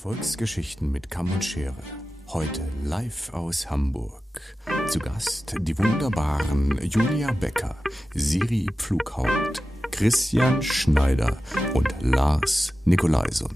Erfolgsgeschichten mit Kamm und Schere. Heute live aus Hamburg. Zu Gast die wunderbaren Julia Becker, Siri Pflughaupt, Christian Schneider und Lars Nikolaison.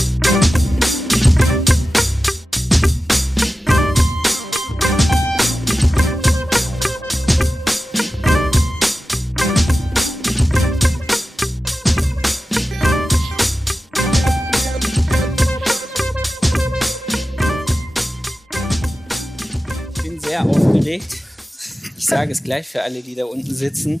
Sage es gleich für alle, die da unten sitzen.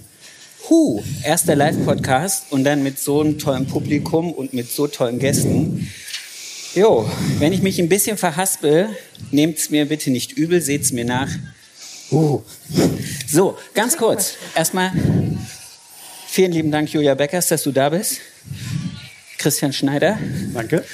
Huh, erster Live-Podcast und dann mit so einem tollen Publikum und mit so tollen Gästen. Jo, wenn ich mich ein bisschen verhaspel, nehmt es mir bitte nicht übel, seht es mir nach. Uh. So, ganz kurz. Erstmal vielen lieben Dank, Julia Beckers, dass du da bist. Christian Schneider, Danke.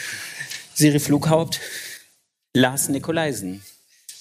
Siri Flughaupt, Lars Nikolaisen.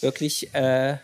Wirklich äh,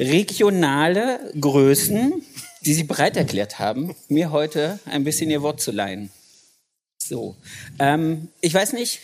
regionale Größen, die sie bereit erklärt haben, mir heute ein bisschen ihr Wort zu leihen. So, ähm, ich weiß nicht,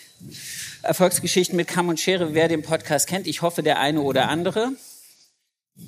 Erfolgsgeschichten mit Kamm und Schere, wer den Podcast kennt. Ich hoffe, der eine oder andere.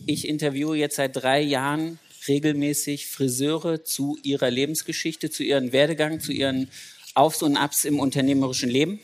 Ich interviewe jetzt seit drei Jahren regelmäßig Friseure zu ihrer Lebensgeschichte, zu ihrem Werdegang, zu ihren Aufs und Abs im unternehmerischen Leben.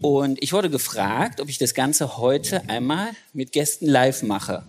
Und ich wurde gefragt, ob ich das Ganze heute einmal mit Gästen live mache.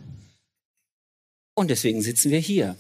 Und deswegen sitzen wir hier.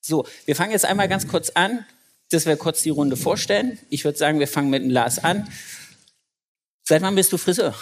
So, wir fangen jetzt einmal ganz kurz an, dass wir kurz die Runde vorstellen. Ich würde sagen, wir fangen mit dem Lars an. Seit wann bist du Friseur?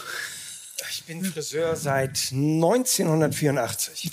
Ich bin Friseur seit 1984.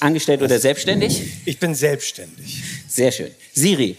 Angestellt oder selbstständig? Ich bin selbstständig. Sehr schön. Siri,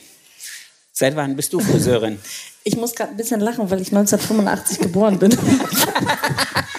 seit wann bist du Friseurin? Ich muss gerade ein bisschen lachen, weil ich 1985 geboren bin.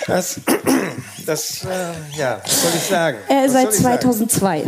Das, das äh, ja, was soll ich sagen? Äh, Was seit soll ich sagen? 2002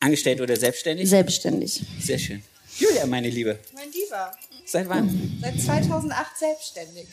Angestellt oder selbstständig? selbstständig. Sehr schön. Julia, meine Liebe, Mein Lieber, seit wann? seit 2008 selbstständig.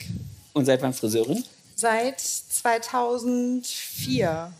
Und seit wann Friseurin? Seit 2004.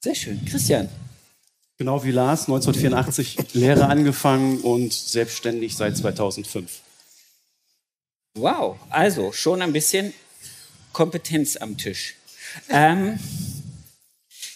Sehr schön. Christian, Genau wie Lars, 1984 Lehre angefangen und selbstständig seit 2005. wow. Also schon ein bisschen Kompetenz am Tisch. Ähm,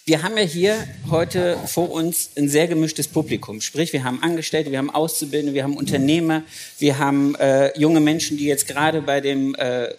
wir haben ja hier heute vor uns ein sehr gemischtes Publikum. Sprich, wir haben Angestellte, wir haben Auszubildende, wir haben Unternehmer, wir haben äh, junge Menschen, die jetzt gerade bei dem äh,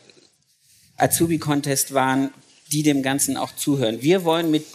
Azubi-Contest waren, die dem Ganzen auch zuhören. Wir wollen mit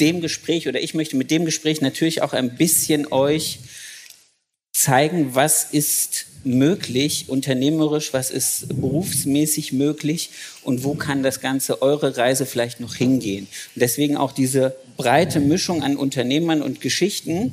dem Gespräch oder ich möchte mit dem Gespräch natürlich auch ein bisschen euch zeigen, was ist möglich, unternehmerisch, was ist berufsmäßig möglich und wo kann das Ganze, eure Reise vielleicht noch hingehen. Und deswegen auch diese breite Mischung an Unternehmern und Geschichten.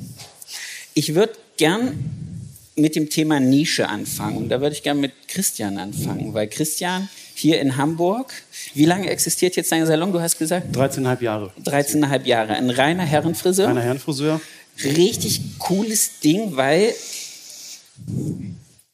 Ich würde gern mit dem Thema Nische anfangen. Und da würde ich gern mit Christian anfangen, weil Christian hier in Hamburg, wie lange existiert jetzt dein Salon? Du hast gesagt 13,5 Jahre. 13,5 Jahre. Ein reiner Herrenfriseur Meiner Herrenfriseur. richtig cooles Ding, weil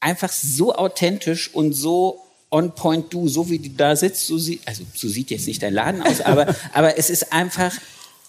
einfach so authentisch und so on point du, so wie du da sitzt, so sieht, also so sieht jetzt nicht dein Laden aus, aber, aber es ist einfach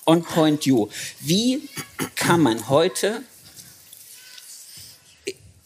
on point you. Wie kann man heute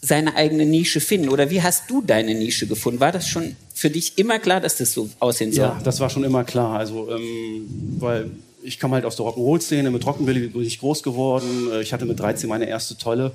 seine eigene Nische finden? Oder wie hast du deine Nische gefunden? War das schon für dich immer klar, dass das so aussehen soll? Ja, das war schon immer klar. Also, ähm, weil ich komme halt aus der Rock'n'Roll-Szene, mit Rockabilly bin ich groß geworden. Äh, Ich hatte mit 13 meine erste Tolle.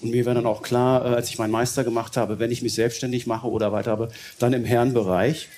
Und mir war dann auch klar, äh, als ich meinen Meister gemacht habe, wenn ich mich selbstständig mache oder weiter habe, dann im Herrenbereich.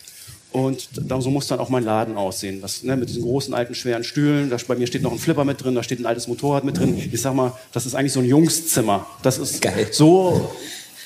Und da, so muss dann auch mein Laden aussehen. Das, ne, mit diesen großen, alten, schweren Stühlen. Da, bei mir steht noch ein Flipper mit drin, da steht ein altes Motorrad mit drin. Ich sag mal, das ist eigentlich so ein Jungszimmer. Das ist Geil. so.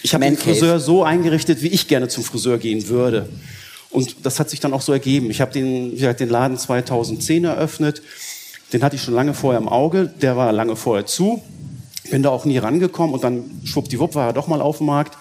Ich habe den. Friseur so eingerichtet, wie ich gerne zum Friseur gehen würde. Und das hat sich dann auch so ergeben. Ich habe den, wie gesagt, den Laden 2010 eröffnet. Den hatte ich schon lange vorher im Auge. Der war lange vorher zu. Bin da auch nie rangekommen und dann schwuppdiwupp war er doch mal auf dem Markt.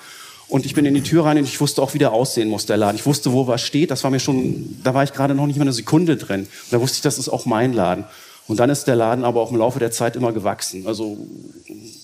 Und ich bin in die Tür rein und ich wusste auch, wie der aussehen muss, der Laden. Ich wusste, wo was steht. Das war mir schon, da war ich gerade noch nicht mal eine Sekunde drin. Und da wusste ich, das ist auch mein Laden. Und dann ist der Laden aber auch im Laufe der Zeit immer gewachsen. Also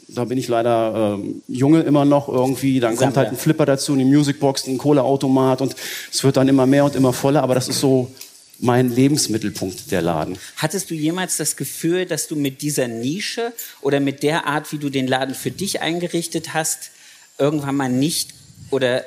da bin ich leider ähm, junge immer noch irgendwie. Dann kommt halt ein Flipper dazu, eine Musicbox, ein Kohleautomat und es wird dann immer mehr und immer voller. Aber das ist so mein Lebensmittelpunkt, der Laden. Hattest du jemals das Gefühl, dass du mit dieser Nische oder mit der Art, wie du den Laden für dich eingerichtet hast, irgendwann mal nicht oder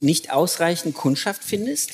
nicht ausreichend Kundschaft findest?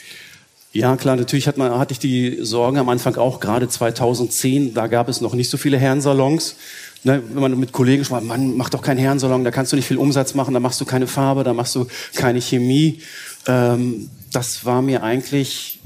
Ja, klar, natürlich hat man, hatte ich die Sorgen am Anfang auch, gerade 2010, da gab es noch nicht so viele Herrensalons. Ne, wenn man mit Kollegen sprach, man mach doch keinen Herrensalon, da kannst du nicht viel Umsatz machen, da machst du keine Farbe, da machst du keine Chemie. Ähm, das war mir eigentlich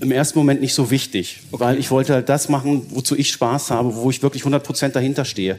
im ersten Moment nicht so wichtig, okay. weil ich wollte halt das machen, wozu ich Spaß habe, wo ich wirklich 100 Prozent dahinter stehe.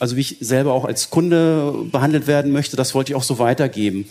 Also wie ich selber auch als Kunde behandelt werden möchte, das wollte ich auch so weitergeben.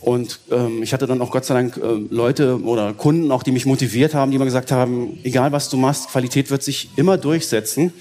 Und ähm, ich hatte dann auch Gott sei Dank äh, Leute oder Kunden, auch die mich motiviert haben, die immer gesagt haben, egal was du machst, Qualität wird sich immer durchsetzen.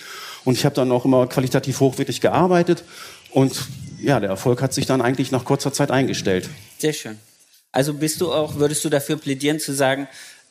Und ich habe dann auch immer qualitativ hochwertig gearbeitet. Und ja, der Erfolg hat sich dann eigentlich nach kurzer Zeit eingestellt. Sehr schön. Also bist du auch, würdest du dafür plädieren zu sagen,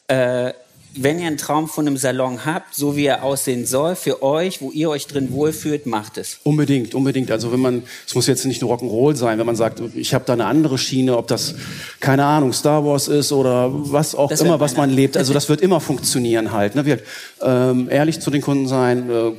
äh, wenn ihr einen Traum von einem Salon habt, so wie er aussehen soll, für euch, wo ihr euch drin wohlfühlt, macht es. Unbedingt, unbedingt. Also wenn man, es muss jetzt nicht nur Rock'n'Roll sein, wenn man sagt, ich habe da eine andere Schiene, ob das, keine Ahnung, Star Wars ist oder was auch das immer, was man lebt. Also das wird immer funktionieren halt. Ne? Wir, ähm, ehrlich zu den Kunden sein, äh,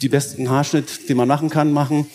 die besten Haarschnitt, den man machen kann, machen,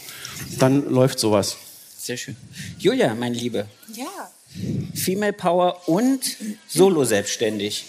dann läuft sowas. Sehr schön. Julia, meine Liebe. Ja. Female Power und Solo selbstständig.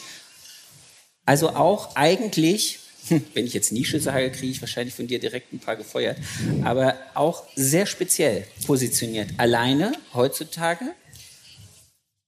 Also auch eigentlich, hm, wenn ich jetzt Nische sage, kriege ich wahrscheinlich von dir direkt ein paar gefeuert, aber auch sehr speziell positioniert. Alleine heutzutage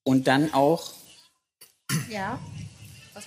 und dann auch. Ja.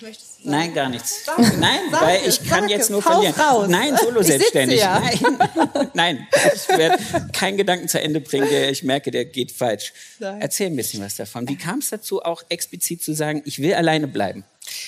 Möchtest du sagen? Nein, gar nichts. Sag, Nein, sag weil ich es, kann jetzt nur verlieren. Raus. Nein, solo selbstständig. Ja. Nein, nein, ich werde keinen Gedanken zu Ende bringen, der ich merke, der geht falsch. Nein. Erzähl ein bisschen was davon. Wie kam es dazu, auch explizit zu sagen, ich will alleine bleiben?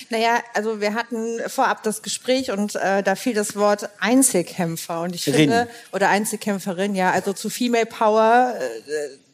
Naja, also wir hatten vorab das Gespräch und äh, da fiel das Wort Einzelkämpfer und ich finde, oder Einzelkämpferin, ja, also zu Female Power, äh,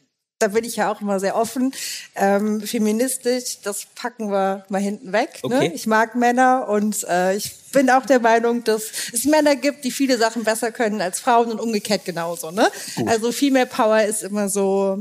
da bin ich ja auch immer sehr offen. Ähm, feministisch, das packen wir mal hinten weg. Ne? Okay. Ne? Ich mag Männer und äh, ich bin auch der Meinung, dass es Männer gibt, die viele Sachen besser können als Frauen und umgekehrt genauso. Ne? Also Female Power ist immer so,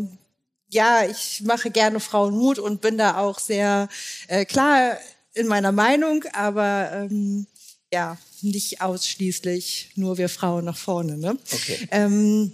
ja, ich mache gerne Frauen Mut und bin da auch sehr äh, klar in meiner Meinung, aber ähm, ja, nicht ausschließlich nur wir Frauen nach vorne. Ne? Okay. Ähm,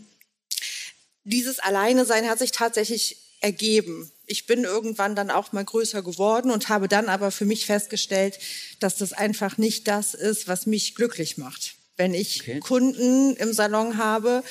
dieses Alleine-Sein hat sich tatsächlich ergeben. Ich bin irgendwann dann auch mal größer geworden und habe dann aber für mich festgestellt, dass das einfach nicht das ist, was mich glücklich macht. Wenn ich okay. Kunden im Salon habe,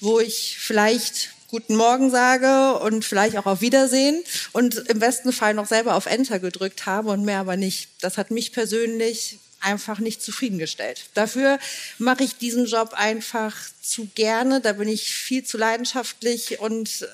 wo ich vielleicht Guten Morgen sage und vielleicht auch auf Wiedersehen und im besten Fall noch selber auf Enter gedrückt habe und mehr aber nicht. Das hat mich persönlich einfach nicht zufriedengestellt. Dafür mache ich diesen Job einfach zu gerne, da bin ich viel zu leidenschaftlich und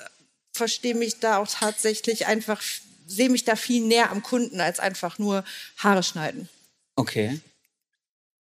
verstehe mich da auch tatsächlich einfach, sehe mich da viel näher am Kunden als einfach nur Haare schneiden. Okay.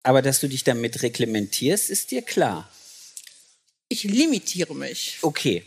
Aber dass du dich damit reglementierst, ist dir klar. Ich limitiere mich. Okay.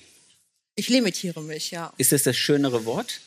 Ich limitiere mich, ja. Ist das das schönere Wort?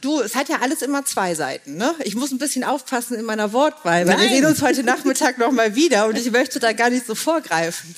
Du, es hat ja alles immer zwei Seiten. Ne? Ich muss ein bisschen aufpassen in meiner Wortwahl, weil Nein. wir sehen uns heute Nachmittag noch mal wieder und ich möchte da gar nicht so vorgreifen.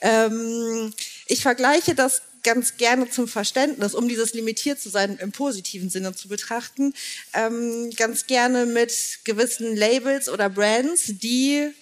Ähm, ich vergleiche das ganz gerne zum Verständnis, um dieses limitiert zu sein im positiven Sinne zu betrachten, ähm, ganz gerne mit gewissen Labels oder Brands, die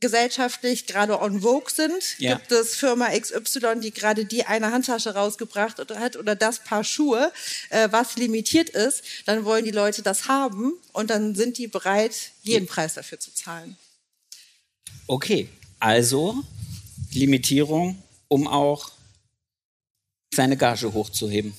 gesellschaftlich gerade on vogue sind. Ja. Gibt es Firma XY, die gerade die eine Handtasche rausgebracht hat oder das Paar Schuhe, äh, was limitiert ist, dann wollen die Leute das haben und dann sind die bereit, jeden Preis dafür zu zahlen. Okay, also Limitierung, um auch seine Gage hochzuheben.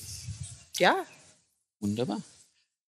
Ja. Wunderbar.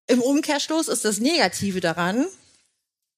Im Umkehrschluss ist das Negative daran,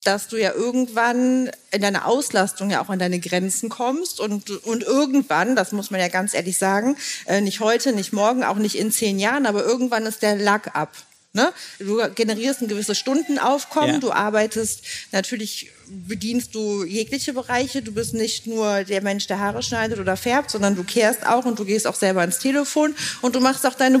dass du ja irgendwann in deiner Auslastung ja auch an deine Grenzen kommst und, und irgendwann, das muss man ja ganz ehrlich sagen, äh, nicht heute, nicht morgen, auch nicht in zehn Jahren, aber irgendwann ist der Lack ab. Ne? Du generierst ein gewisses Stundenaufkommen, ja. du arbeitest, natürlich bedienst du jegliche Bereiche, du bist nicht nur der Mensch, der Haare schneidet oder färbt, sondern du kehrst auch und du gehst auch selber ins Telefon und du machst auch deine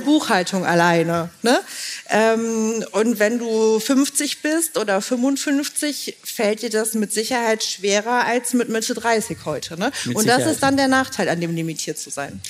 Buchhaltung alleine. Ne? Ähm, und wenn du 50 bist oder 55, fällt dir das mit Sicherheit schwerer als mit Mitte 30 heute. Ne? und das ist dann der Nachteil, an dem limitiert zu sein.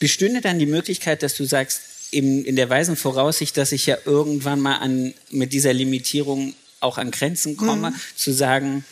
Bestünde dann die Möglichkeit, dass du sagst, in, in der weisen Voraussicht, dass ich ja irgendwann mal an, mit dieser Limitierung auch an Grenzen komme, mhm. zu sagen,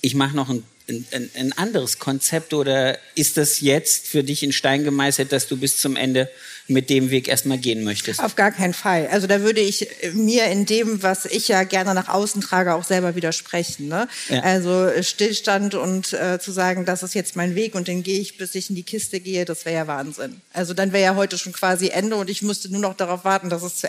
ich mache noch ein, ein, ein, anderes Konzept oder ist das jetzt für dich in Stein gemeißelt, dass du bis zum Ende mit dem Weg erstmal gehen möchtest? Auf gar keinen Fall. Also da würde ich mir in dem, was ich ja gerne nach außen trage, auch selber widersprechen. Ne? Ja. Also Stillstand und äh, zu sagen, das ist jetzt mein Weg und den gehe ich, bis ich in die Kiste gehe, das wäre ja Wahnsinn. Also dann wäre ja heute schon quasi Ende und ich müsste nur noch darauf warten, dass es zu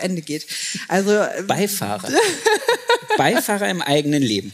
Ende geht. Also äh, Beifahrer. Beifahrer im eigenen Leben.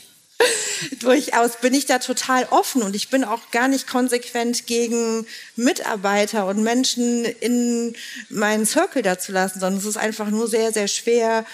Durchaus bin ich da total offen und ich bin auch gar nicht konsequent gegen Mitarbeiter und Menschen in meinen Circle da zu lassen, sondern es ist einfach nur sehr, sehr schwer,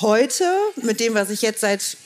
heute mit dem, was ich jetzt seit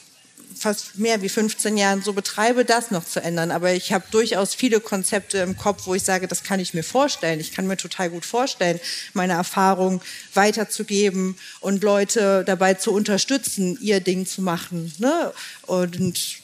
fast mehr wie 15 Jahren so betreibe, das noch zu ändern. Aber ich habe durchaus viele Konzepte im Kopf, wo ich sage, das kann ich mir vorstellen. Ich kann mir total gut vorstellen, meine Erfahrung weiterzugeben und Leute dabei zu unterstützen, ihr Ding zu machen. Ne? Und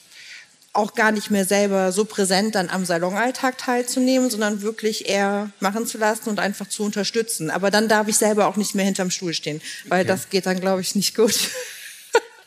auch gar nicht mehr selber so präsent dann am Salonalltag teilzunehmen, sondern wirklich eher machen zu lassen und einfach zu unterstützen. Aber dann darf ich selber auch nicht mehr hinterm Stuhl stehen, weil okay. das geht dann, glaube ich, nicht gut.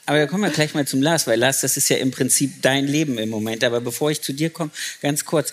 Aber da kommen wir gleich mal zum Lars, weil Lars, das ist ja im Prinzip dein Leben im Moment. Aber bevor ich zu dir komme, ganz kurz.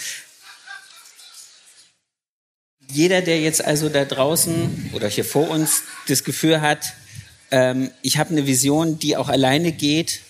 Jeder, der jetzt also da draußen oder hier vor uns das Gefühl hat, ähm, ich habe eine Vision, die auch alleine geht,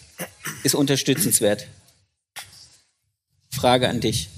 ist unterstützenswert. Frage an dich.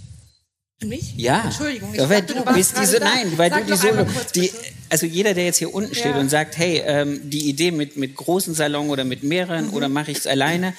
An mich? Ja. Entschuldigung. Ich weil dachte, du bist diese, nein, weil Sag du die Solo, die, also jeder, der jetzt hier unten steht ja. und sagt, hey, ähm, die Idee mit, mit großen Salon oder mit mehreren mhm. oder mache ich es alleine,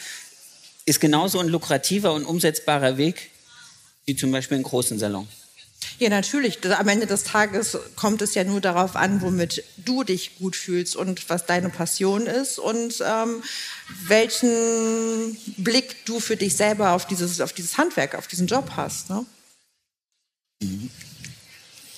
ist genauso ein lukrativer und umsetzbarer Weg wie zum Beispiel einen großen Salon. Ja, natürlich. Am Ende des Tages kommt es ja nur darauf an, womit du dich gut fühlst und was deine Passion ist und ähm, welchen Blick du für dich selber auf dieses, auf dieses Handwerk, auf diesen Job hast. Ne? Mhm.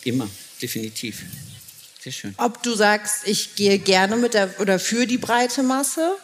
Immer, definitiv. Sehr schön. Ob du sagst, ich gehe gerne mit der oder für die breite Masse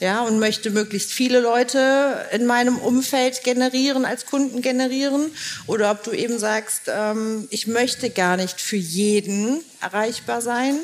ja, und möchte möglichst viele Leute in meinem Umfeld generieren, als Kunden generieren, oder ob du eben sagst, ähm, ich möchte gar nicht für jeden erreichbar sein,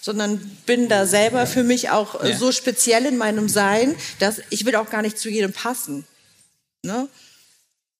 sondern bin da selber für mich auch ja. so speziell in meinem Sein, dass ich will auch gar nicht zu jedem passen. Ne?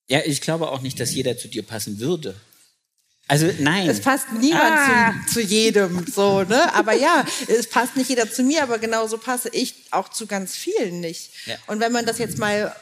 Ja, ich glaube auch nicht, dass jeder zu dir passen würde. Also nein. Es passt niemand ah. zu, zu, jedem so, ne? Aber ja, es passt nicht jeder zu mir, aber genauso passe ich auch zu ganz vielen nicht. Ja. Und wenn man das jetzt mal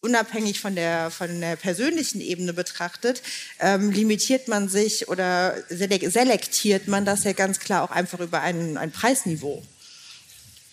unabhängig von der, von der persönlichen Ebene betrachtet, ähm, limitiert man sich oder selektiert man das ja ganz klar auch einfach über ein, ein Preisniveau.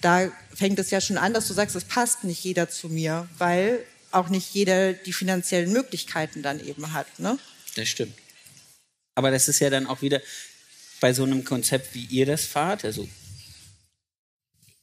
Da fängt es ja schon an, dass du sagst, es passt nicht jeder zu mir, weil auch nicht jeder die finanziellen Möglichkeiten dann eben hat. Ne? Das stimmt. Aber das ist ja dann auch wieder bei so einem Konzept, wie ihr das fahrt, also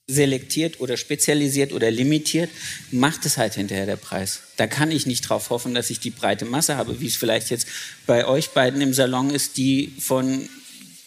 selektiert oder spezialisiert oder limitiert, macht es halt hinterher der Preis. Da kann ich nicht drauf hoffen, dass ich die breite Masse habe, wie es vielleicht jetzt bei euch beiden im Salon ist, die von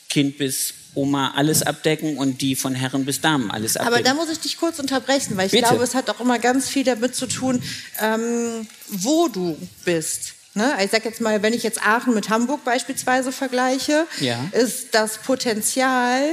Kind bis Oma alles abdecken und die von Herren bis Damen alles abdecken. Aber da muss ich dich kurz unterbrechen, weil ich Bitte. glaube, es hat auch immer ganz viel damit zu tun, ähm, wo du bist. Ne? Ich sage jetzt mal, wenn ich jetzt Aachen mit Hamburg beispielsweise vergleiche, ja. ist das Potenzial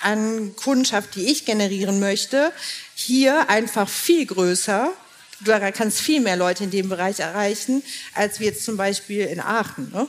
an Kundschaft, die ich generieren möchte, hier einfach viel größer. Du kannst viel mehr Leute in dem Bereich erreichen, als wir jetzt zum Beispiel in Aachen. Ne?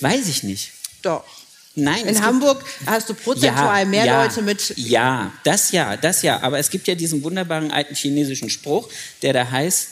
Weiß ich nicht. Doch. Nein. In Hamburg hast du prozentual ja, mehr ja, Leute mit. Ja, das ja, das ja. Aber es gibt ja diesen wunderbaren alten chinesischen Spruch, der da heißt,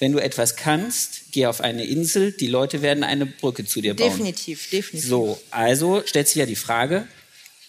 wenn du etwas kannst, geh auf eine Insel, die Leute werden eine Brücke zu dir bauen. Definitiv, definitiv. So, also stellt sich ja die Frage,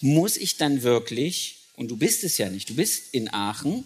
muss ich dann wirklich, und du bist es ja nicht, du bist in Aachen,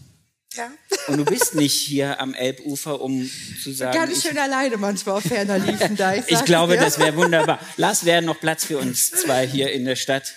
ja. Und du bist nicht hier am Elbufer, um zu sagen. Ganz schön alleine manchmal auf ferner Liefen da. Ich, ich glaube, dir. das wäre wunderbar. Lass, wäre noch Platz für uns zwei hier in der Stadt.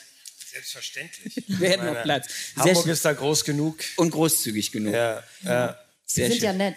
Selbstverständlich. Wäre noch Platz. Hamburg ist da groß genug. Und großzügig genug. Ja, ja. Sie sind schön. ja nett.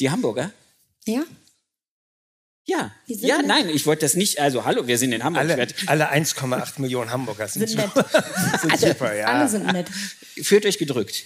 Die Hamburger? Ja. Ja, ja, nein, ich wollte das nicht. Also, hallo, wir sind in Hamburg. Alle, alle 1,8 Millionen Hamburger sind, sind nett. sind super, ja. Alle sind nett. Führt euch gedrückt.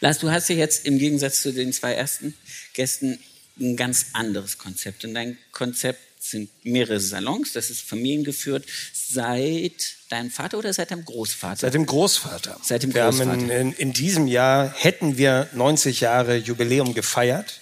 Lars, du hast ja jetzt im Gegensatz zu den zwei ersten Gästen ein ganz anderes Konzept. Und dein Konzept sind mehrere Salons, das ist familiengeführt seit deinem Vater oder seit deinem Großvater? Seit dem Großvater. Seit dem wir Großvater. Haben in, in, in diesem Jahr hätten wir 90 Jahre Jubiläum gefeiert.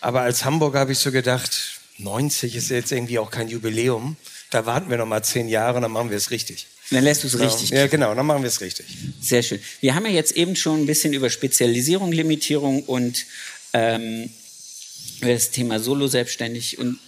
Aber als Hamburger habe ich so gedacht, 90 ist jetzt irgendwie auch kein Jubiläum. Da warten wir noch mal zehn Jahre und dann machen wir es richtig. Dann lässt du es richtig. Ja, genau, dann machen wir es richtig. Sehr schön. Wir haben ja jetzt eben schon ein bisschen über Spezialisierung, Limitierung und ähm, über das Thema Solo selbstständig und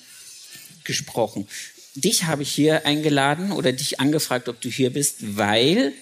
gesprochen. Dich habe ich hier eingeladen oder dich angefragt, ob du hier bist, weil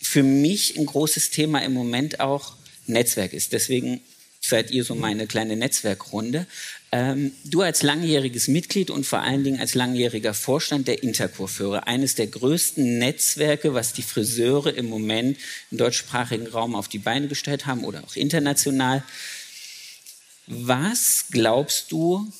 für mich ein großes Thema im Moment auch Netzwerk ist. Deswegen seid ihr so meine kleine Netzwerkrunde. Ähm, du als langjähriges Mitglied und vor allen Dingen als langjähriger Vorstand der Intercoiffeure, eines der größten Netzwerke, was die Friseure im Moment im deutschsprachigen Raum auf die Beine gestellt haben oder auch international. Was glaubst du,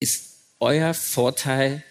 ist euer Vorteil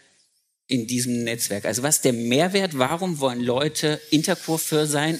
in diesem Netzwerk? Also was ist der Mehrwert? Warum wollen Leute Intercoiffeur sein?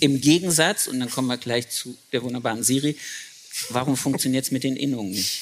Im Gegensatz, und dann kommen wir gleich zu der wunderbaren Siri, warum funktioniert es mit den Innungen nicht?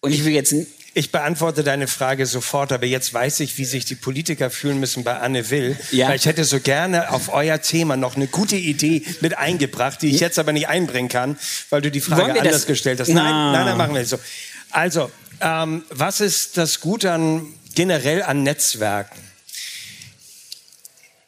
Und ich will jetzt ich beantworte deine Frage sofort, aber jetzt weiß ich, wie sich die Politiker fühlen müssen bei Anne Will. Ja. Weil ich hätte so gerne auf euer Thema noch eine gute Idee mit eingebracht, die ich jetzt aber nicht einbringen kann, weil du die Frage anders das? gestellt hast. Nein, no. nein, nein, machen wir so. Also, ähm, was ist das Gute an generell an Netzwerken?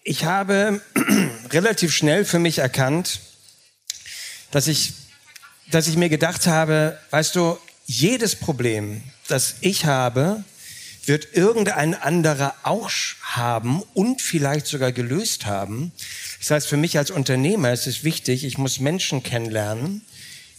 Ich habe relativ schnell für mich erkannt, dass ich, dass ich mir gedacht habe, weißt du, jedes Problem, das ich habe, wird irgendein anderer auch haben und vielleicht sogar gelöst haben. Das heißt, für mich als Unternehmer ist es wichtig, ich muss Menschen kennenlernen,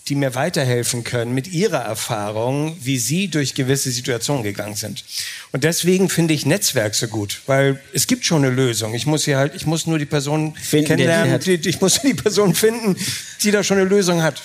die mir weiterhelfen können mit ihrer Erfahrung, wie sie durch gewisse Situationen gegangen sind. Und deswegen finde ich Netzwerk so gut, weil es gibt schon eine Lösung. Ich muss hier halt, ich muss nur die Person finden, kennenlernen, die, ich muss die Person finden, die da schon eine Lösung hat.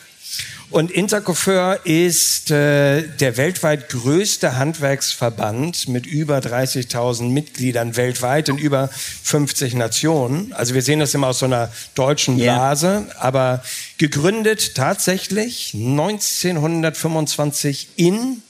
Und Intercoiffeur ist äh, der weltweit größte Handwerksverband mit über 30.000 Mitgliedern weltweit in über 50 Nationen. Also wir sehen das immer aus so einer deutschen Blase, yeah. aber gegründet tatsächlich 1925 in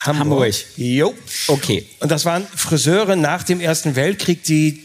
Hamburg. Hamburg. Jo. Okay. Und das waren Friseure nach dem Ersten Weltkrieg, die,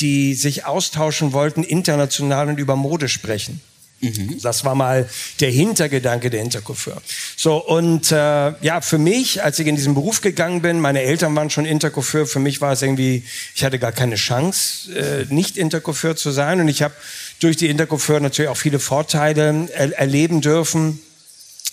die sich austauschen wollten international und über Mode sprechen. Mhm. Das war mal der Hintergedanke der Intercoiffeur. So, und äh, ja, für mich, als ich in diesen Beruf gegangen bin, meine Eltern waren schon Intercoiffeur, für mich war es irgendwie, ich hatte gar keine Chance, äh, nicht Intercoiffeur zu sein. Und ich habe durch die Intercoiffeur natürlich auch viele Vorteile er erleben dürfen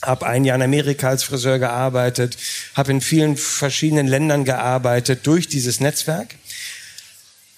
habe ein Jahr in Amerika als Friseur gearbeitet, habe in vielen verschiedenen Ländern gearbeitet durch dieses Netzwerk.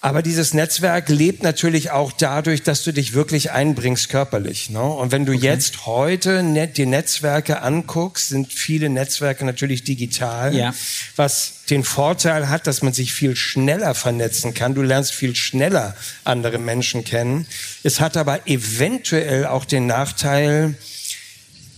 Aber dieses Netzwerk lebt natürlich auch dadurch, dass du dich wirklich einbringst körperlich. Ne? Und wenn du okay. jetzt heute net, die Netzwerke anguckst, sind viele Netzwerke natürlich digital, ja. was den Vorteil hat, dass man sich viel schneller vernetzen kann. Du lernst viel schneller andere Menschen kennen. Es hat aber eventuell auch den Nachteil,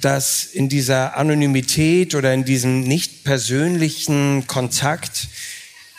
dass in dieser Anonymität oder in diesem nicht persönlichen Kontakt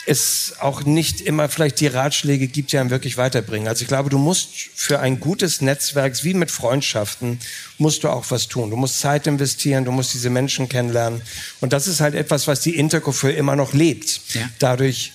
es auch nicht immer vielleicht die Ratschläge gibt, die einem wirklich weiterbringen. Also ich glaube, du musst für ein gutes Netzwerk, wie mit Freundschaften, musst du auch was tun. Du musst Zeit investieren, du musst diese Menschen kennenlernen. Und das ist halt etwas, was die Interco für immer noch lebt. Ja. Dadurch,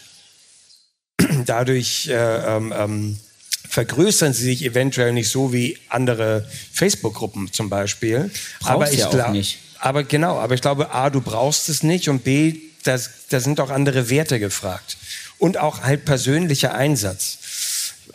dadurch äh, ähm, ähm, vergrößern sie sich eventuell nicht so wie andere Facebook-Gruppen zum Beispiel. Brauchst aber ich ja glaube, aber genau, aber ich glaube, a, du brauchst es nicht und b, da, da sind auch andere Werte gefragt. Und auch halt persönlicher Einsatz.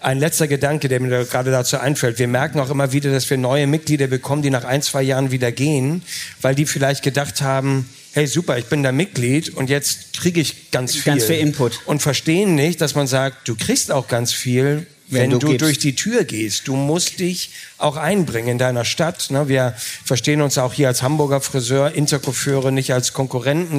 Ein letzter Gedanke, der mir gerade dazu einfällt. Wir merken auch immer wieder, dass wir neue Mitglieder bekommen, die nach ein, zwei Jahren wieder gehen, weil die vielleicht gedacht haben, hey super, ich bin da Mitglied und jetzt kriege ich ganz viel. Ganz viel Input. Und verstehen nicht, dass man sagt, du kriegst auch ganz viel, wenn, wenn du, du durch die Tür gehst. Du musst dich auch einbringen in deiner Stadt. Ne? Wir verstehen uns auch hier als Hamburger Friseur, Intercoiffeure nicht als Konkurrenten,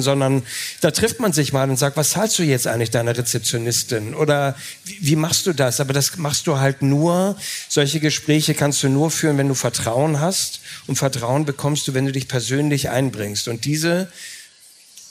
sondern da trifft man sich mal und sagt, was zahlst du jetzt eigentlich deiner Rezeptionistin? Oder wie, wie machst du das? Aber das machst du halt nur, solche Gespräche kannst du nur führen, wenn du Vertrauen hast. Und Vertrauen bekommst du, wenn du dich persönlich einbringst. Und diese,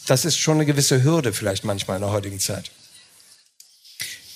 das ist schon eine gewisse Hürde vielleicht manchmal in der heutigen Zeit.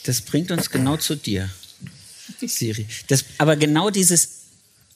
Das bringt uns genau zu dir. Siri. Das, aber genau dieses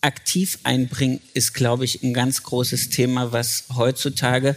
aktiv einbringen ist, glaube ich, ein ganz großes Thema, was heutzutage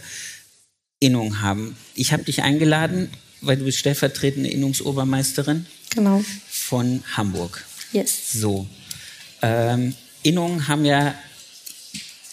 Innungen haben. Ich habe dich eingeladen, weil du bist stellvertretende Innungsobermeisterin genau. von Hamburg. Yes. So. Ähm, Innungen haben ja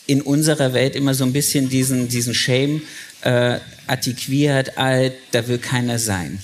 in unserer Welt immer so ein bisschen diesen, diesen Shame äh, antiquiert, alt, da will keiner sein.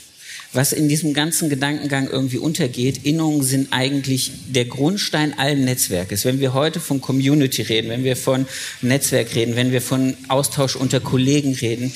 Was in diesem ganzen Gedankengang irgendwie untergeht, Innungen sind eigentlich der Grundstein allen Netzwerkes. Wenn wir heute von Community reden, wenn wir von Netzwerk reden, wenn wir von Austausch unter Kollegen reden,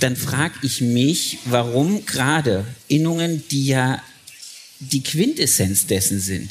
dann frage ich mich, warum gerade Innungen, die ja die Quintessenz dessen sind,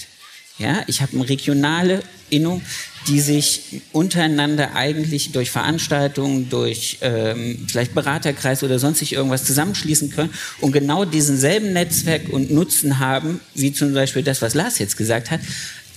ja, ich habe eine regionale Innung, die sich untereinander eigentlich durch Veranstaltungen, durch ähm, vielleicht Beraterkreis oder sonstig irgendwas zusammenschließen können und genau diesen selben Netzwerk und Nutzen haben, wie zum Beispiel das, was Lars jetzt gesagt hat,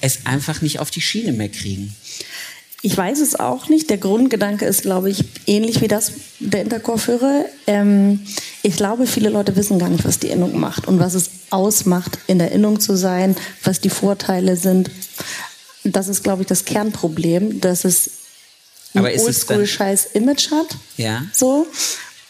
es einfach nicht auf die Schiene mehr kriegen. Ich weiß es auch nicht. Der Grundgedanke ist, glaube ich, ähnlich wie das der Intercore-Führer. Ähm, ich glaube, viele Leute wissen gar nicht, was die Innung macht und was es ausmacht, in der Innung zu sein, was die Vorteile sind. Das ist, glaube ich, das Kernproblem, dass es ein oldschool-scheiß Image hat. Ja. So.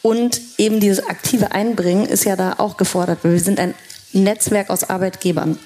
Und eben dieses aktive Einbringen ist ja da auch gefordert, weil wir sind ein Netzwerk aus Arbeitgebern.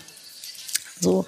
So.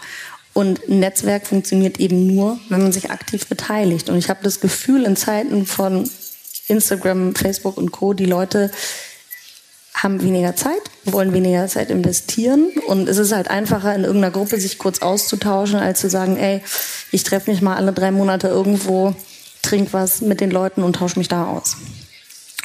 Und ein Netzwerk funktioniert eben nur, wenn man sich aktiv beteiligt. Und ich habe das Gefühl, in Zeiten von Instagram, Facebook und Co., die Leute haben weniger Zeit, wollen weniger Zeit investieren und es ist halt einfacher, in irgendeiner Gruppe sich kurz auszutauschen, als zu sagen, ey, ich treffe mich mal alle drei Monate irgendwo, trink was mit den Leuten und tausche mich da aus.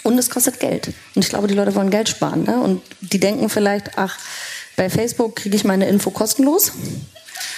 Und es kostet Geld. Und ich glaube, die Leute wollen Geld sparen. Ne? Und die denken vielleicht, ach, bei Facebook kriege ich meine Info kostenlos.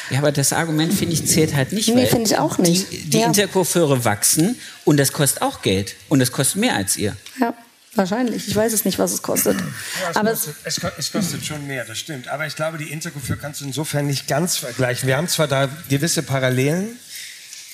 Ja, aber das Argument, finde ich, zählt halt nicht. Nee, finde ich auch nicht. Die, die ja. Interkurfeure wachsen und das kostet auch Geld. Und das kostet mehr als ihr. Ja. Wahrscheinlich. Ich weiß es nicht, was es kostet. Ja, es, aber kostet es, es, kostet schon mehr, das stimmt. Aber ich glaube, die Interkultur kannst du insofern nicht ganz vergleichen. Wir haben zwar da gewisse Parallelen,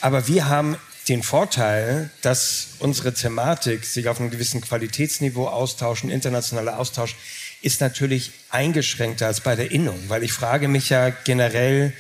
aber wir haben den Vorteil, dass unsere Thematik sich auf einem gewissen Qualitätsniveau austauschen, internationaler Austausch, ist natürlich eingeschränkter als bei der Innung. Weil ich frage mich ja generell,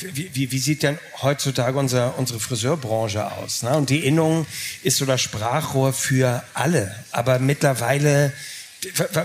wie, wie, wie, sieht denn heutzutage unser, unsere Friseurbranche aus? Ne? Und die Innung ist so das Sprachrohr für alle. Aber mittlerweile,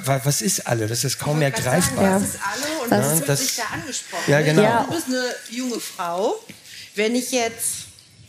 was ist alle? Das ist kaum mehr greifbar. Sagen, das ist alle und das, das wird sich da angesprochen. Ja, genau. Ja. Du bist eine junge Frau. Wenn ich jetzt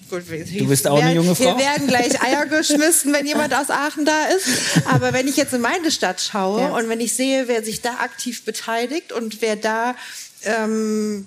Gut, du bist auch eine junge Frau. Wir werden gleich Eier geschmissen, wenn jemand aus Aachen da ist. Aber wenn ich jetzt in meine Stadt schaue ja. und wenn ich sehe, wer sich da aktiv beteiligt und wer da ähm,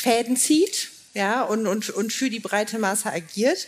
Fäden zieht ja, und, und, und für die breite Masse agiert,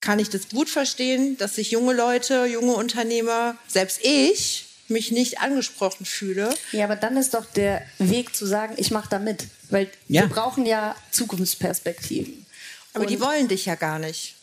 kann ich das gut verstehen, dass sich junge Leute, junge Unternehmer, selbst ich, mich nicht angesprochen fühle. Ja, aber dann ist doch der Weg zu sagen, ich mache da mit. Weil ja. wir brauchen ja Zukunftsperspektiven. Aber und die wollen dich ja gar nicht.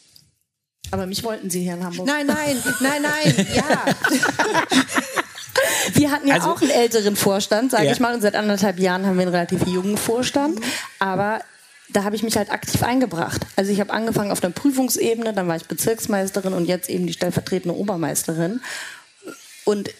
Aber mich wollten sie hier in Hamburg. Nein, nein, nein, nein, ja. Wir hatten ja also, auch einen älteren Vorstand, sage ja. ich mal. Und seit anderthalb Jahren haben wir einen relativ jungen Vorstand. Aber da habe ich mich halt aktiv eingebracht. Also ich habe angefangen auf der Prüfungsebene, dann war ich Bezirksmeisterin und jetzt eben die stellvertretende Obermeisterin. Und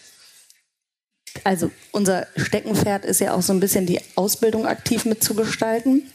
also unser Steckenpferd ist ja auch so ein bisschen die Ausbildung aktiv mitzugestalten.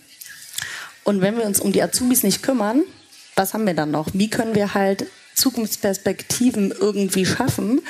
Und wenn wir uns um die Azubis nicht kümmern, was haben wir dann noch? Wie können wir halt Zukunftsperspektiven irgendwie schaffen,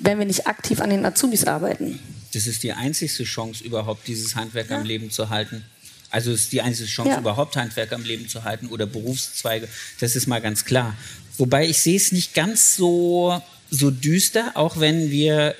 wenn wir nicht aktiv an den Azubis arbeiten. Das ist die einzigste Chance, überhaupt dieses Handwerk ja. am Leben zu halten. Also es ist die einzige Chance, ja. überhaupt Handwerk am Leben zu halten oder Berufszweige. Das ist mal ganz klar. Wobei ich sehe es nicht ganz so, so düster, auch wenn wir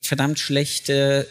verdammt schlechte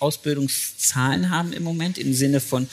Ausbildungszahlen haben im Moment im Sinne von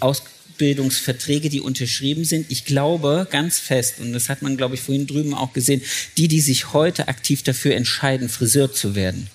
Aus Ausbildungsverträge, die unterschrieben sind. Ich glaube ganz fest, und das hat man, glaube ich, vorhin drüben auch gesehen, die, die sich heute aktiv dafür entscheiden, Friseur zu werden,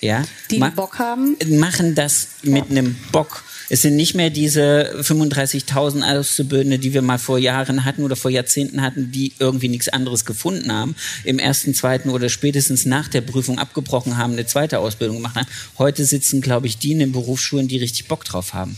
ja, die, die Bock haben, machen das mit ja. einem Bock. Es sind nicht mehr diese 35.000 Auszubildende, die wir mal vor Jahren hatten oder vor Jahrzehnten hatten, die irgendwie nichts anderes gefunden haben, im ersten, zweiten oder spätestens nach der Prüfung abgebrochen haben, eine zweite Ausbildung gemacht haben. Heute sitzen, glaube ich, die in den Berufsschulen, die richtig Bock drauf haben.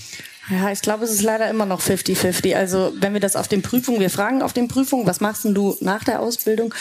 Ja, ich glaube, es ist leider immer noch 50-50. Also wenn wir das auf den Prüfungen, wir fragen auf den Prüfungen, was machst denn du nach der Ausbildung?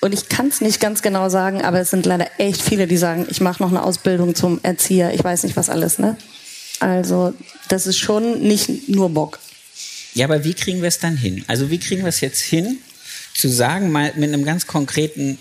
Und ich kann es nicht ganz genau sagen, aber es sind leider echt viele, die sagen, ich mache noch eine Ausbildung zum Erzieher, ich weiß nicht was alles. Ne? Also das ist schon nicht nur Bock. Ja, aber wie kriegen wir es dann hin? Also wie kriegen wir es jetzt hin, zu sagen, mal mit einem ganz konkreten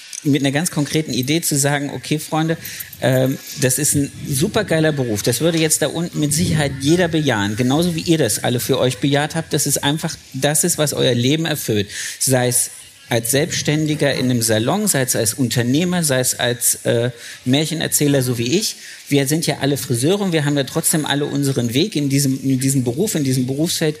mit einer ganz konkreten Idee zu sagen, okay, Freunde, ähm, das ist ein supergeiler Beruf. Das würde jetzt da unten mit Sicherheit jeder bejahen, genauso wie ihr das alle für euch bejaht habt. Das ist einfach, das ist, was euer Leben erfüllt. Sei es als Selbstständiger in einem Salon, sei es als Unternehmer, sei es als äh, Märchenerzähler, so wie ich. Wir sind ja alle Friseure und wir haben ja trotzdem alle unseren Weg in diesem, in diesem Beruf, in diesem Berufsfeld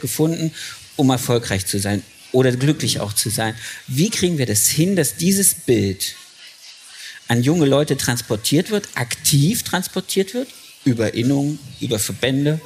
gefunden, um erfolgreich zu sein oder glücklich auch zu sein. Wie kriegen wir das hin, dass dieses Bild an junge Leute transportiert wird, aktiv transportiert wird, über Innungen, über Verbände,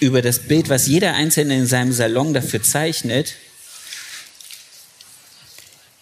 über das Bild, was jeder Einzelne in seinem Salon dafür zeichnet,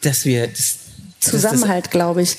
dass wir das, Zusammenhalt, glaube ich.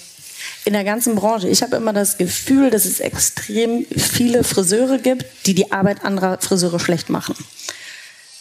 In der ganzen Branche. Ich habe immer das Gefühl, dass es extrem viele Friseure gibt, die die Arbeit anderer Friseure schlecht machen.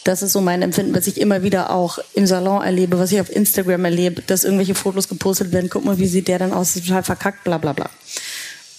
Das ist so mein Empfinden, was ich immer wieder auch im Salon erlebe, was ich auf Instagram erlebe, dass irgendwelche Fotos gepostet werden. Guck mal, wie sieht der denn aus? Total verkackt, bla bla bla.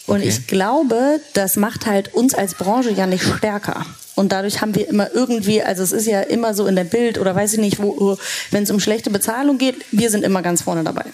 Und okay. ich glaube, das macht halt uns als Branche ja nicht stärker. Und dadurch haben wir immer irgendwie, also es ist ja immer so in der Bild oder weiß ich nicht, wo, wenn es um schlechte Bezahlung geht, wir sind immer ganz vorne dabei.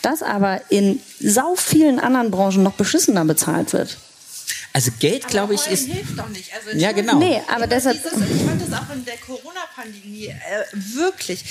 Dass aber in sau vielen anderen Branchen noch beschissener bezahlt wird. Also Geld, glaube ich, ist. hilft doch nicht. Also ja, genau. Nee, aber deshalb. Dieses, ich fand das auch in der Corona-Pandemie äh, wirklich.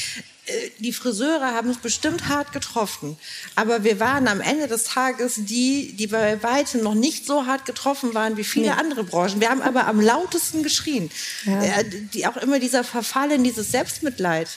Äh, die Friseure haben es bestimmt hart getroffen. Aber wir waren am Ende des Tages die, die bei weitem noch nicht so hart getroffen waren wie viele nee. andere Branchen. Wir haben aber am lautesten geschrien. Ja. Äh, die, auch immer dieser Verfall in dieses Selbstmitleid.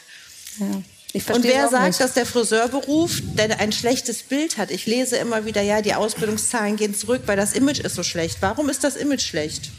Ja. Und wer sagt, nicht. dass der Friseurberuf der ein schlechtes Bild hat? Ich lese immer wieder, ja, die Ausbildungszahlen gehen zurück, weil das Image ist so schlecht. Warum ist das Image schlecht?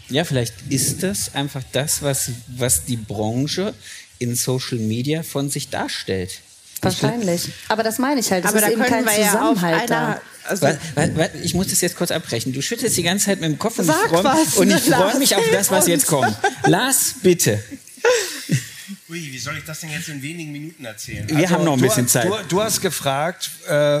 Ja, vielleicht ist das einfach das, was, was die Branche in Social Media von sich darstellt. Wahrscheinlich. Aber das meine ich halt. Das Aber ist da eben kein Zusammenhalt ja also warte, warte, ich muss das jetzt kurz abbrechen. Du schüttelst die ganze Zeit mit dem Kopf und Sag ich freue freu mich auf das, was jetzt kommt. Lars, bitte. Ui, wie soll ich das denn jetzt in wenigen Minuten erzählen? Wir also, haben noch ein bisschen Zeit. Du, du hast gefragt, äh,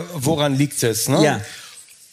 woran liegt es? Ne? Ja.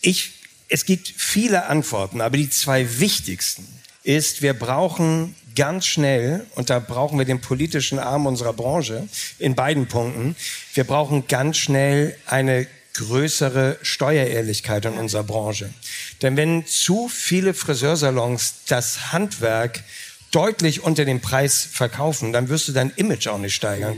Ich, es gibt viele Antworten, aber die zwei wichtigsten ist, wir brauchen ganz schnell, und da brauchen wir den politischen Arm unserer Branche in beiden Punkten, wir brauchen ganz schnell eine größere Steuerehrlichkeit in unserer Branche. Denn wenn zu viele Friseursalons das Handwerk deutlich unter dem Preis verkaufen, dann wirst du dein Image auch nicht steigern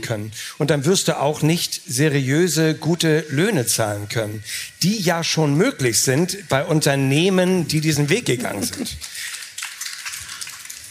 können. Und dann wirst du auch nicht seriöse, gute Löhne zahlen können, die ja schon möglich sind bei Unternehmen, die diesen Weg gegangen sind.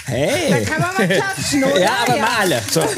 Hey. Da kann man mal klatschen, oder? Ja, aber ja. mal alle. So.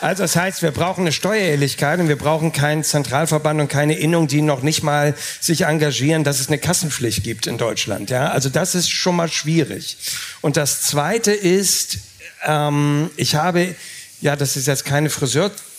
Also das heißt, wir brauchen eine Steuerehrlichkeit und wir brauchen keinen Zentralverband und keine Innung, die noch nicht mal sich engagieren, dass es eine Kassenpflicht gibt in Deutschland. Ja, also das ist schon mal schwierig. Und das Zweite ist, ähm, ich habe ja, das ist jetzt keine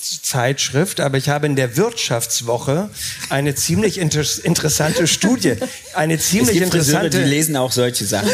Friseurzeitschrift, aber ich habe in der Wirtschaftswoche eine ziemlich inter interessante Studie, eine ziemlich interessante, Friseure, die lesen auch solche Sachen.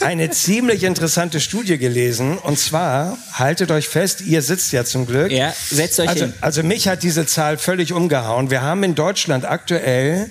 eine ziemlich interessante Studie gelesen. Und zwar haltet euch fest, ihr sitzt ja zum Glück. Ja, setzt euch also, hin. Also mich hat diese Zahl völlig umgehauen. Wir haben in Deutschland aktuell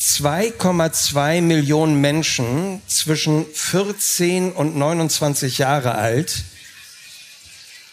2,2 Millionen Menschen zwischen 14 und 29 Jahre alt,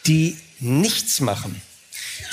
die nichts machen,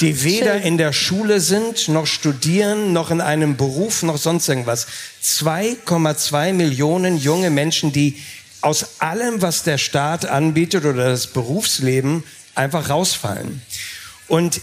die weder in der Schule sind, noch studieren, noch in einem Beruf, noch sonst irgendwas. 2,2 Millionen junge Menschen, die aus allem, was der Staat anbietet oder das Berufsleben, einfach rausfallen. Und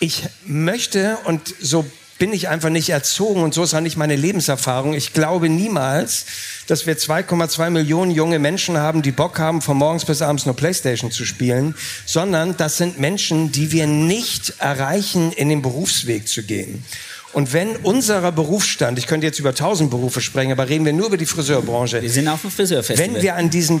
ich möchte, und so bin ich einfach nicht erzogen und so ist auch nicht meine Lebenserfahrung. Ich glaube niemals, dass wir 2,2 Millionen junge Menschen haben, die Bock haben, von morgens bis abends nur Playstation zu spielen, sondern das sind Menschen, die wir nicht erreichen, in den Berufsweg zu gehen. Und wenn unserer Berufsstand, ich könnte jetzt über tausend Berufe sprechen, aber reden wir nur über die Friseurbranche. Wir sind auf dem Friseurfestival. Wenn wir an diesem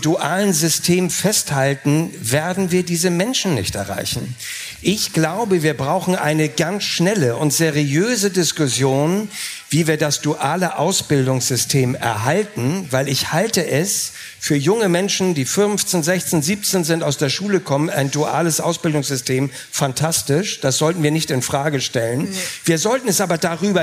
dualen System festhalten, werden wir diese Menschen nicht erreichen. Ich glaube, wir brauchen eine ganz schnelle und seriöse Diskussion, wie wir das duale Ausbildungssystem erhalten, weil ich halte es für junge Menschen, die 15, 16, 17 sind, aus der Schule kommen, ein duales Ausbildungssystem fantastisch. Das sollten wir nicht in Frage stellen. Wir sollten es aber darüber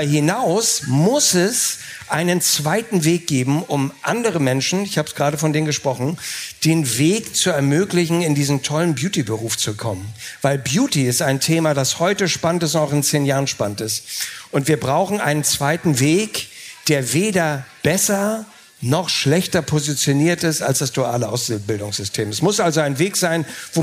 hinaus, muss es einen zweiten Weg geben, um andere Menschen, ich habe es gerade von denen gesprochen, den Weg zu ermöglichen, in diesen tollen Beauty-Beruf zu kommen. Weil Beauty ist ein Thema, das heute spannend ist und auch in zehn Jahren spannend ist. Und wir brauchen einen zweiten Weg, der weder besser noch schlechter positioniert ist als das duale Ausbildungssystem. Es muss also ein Weg sein, wo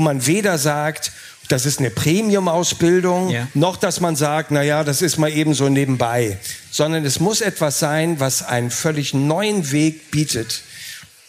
man weder sagt, das ist eine Premium-Ausbildung, ja. noch dass man sagt, na ja, das ist mal eben so nebenbei, sondern es muss etwas sein, was einen völlig neuen Weg bietet.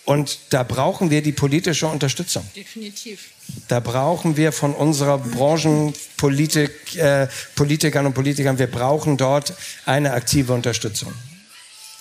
Und da brauchen wir die politische Unterstützung. Definitiv. Da brauchen wir von unserer Branchenpolitik, äh, Politikern und Politikern, wir brauchen dort eine aktive Unterstützung.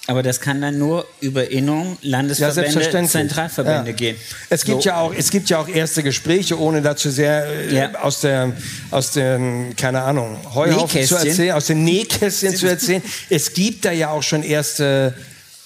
Aber das kann dann nur über Innung, Landesverbände, ja, Zentralverbände ja. gehen. Es gibt so. ja auch, es gibt ja auch erste Gespräche, ohne dazu sehr äh, ja. aus der, aus dem, keine Ahnung, Heuhaufen zu erzählen, aus den Nähkästchen zu erzählen. Es gibt da ja auch schon erste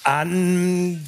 an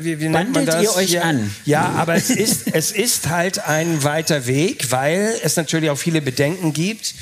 wie, wie nennt man das? ihr euch ja, an? Ja, aber es ist, es ist halt ein weiter Weg, weil es natürlich auch viele Bedenken gibt.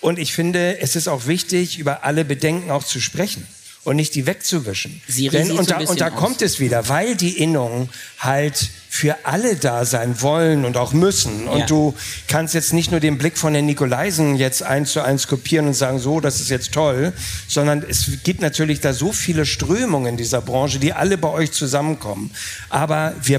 Und ich finde, es ist auch wichtig, über alle Bedenken auch zu sprechen und nicht die wegzuwischen. Sie Denn, und da, und da kommt es wieder, weil die Innungen halt für alle da sein wollen und auch müssen. Und ja. du kannst jetzt nicht nur den Blick von den Nikolaisen jetzt eins zu eins kopieren und sagen, so, das ist jetzt toll, sondern es gibt natürlich da so viele Strömungen in dieser Branche, die alle bei euch zusammenkommen. Aber wir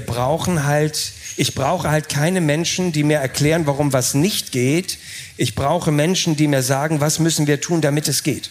brauchen halt, ich brauche halt keine Menschen, die mir erklären, warum was nicht geht. Ich brauche Menschen, die mir sagen, was müssen wir tun, damit es geht.